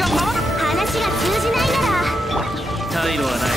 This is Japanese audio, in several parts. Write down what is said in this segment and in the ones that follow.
が話が通じないなら退路はない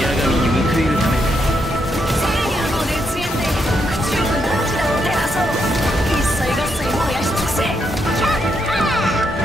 八神に報いるためセレニアの熱演で口よくどちらを照そう一切合戦燃やし尽くせキャッハ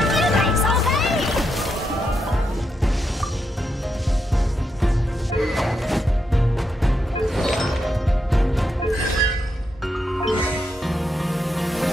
ー爽快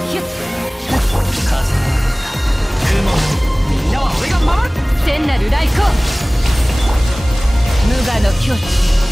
ヒュッを享知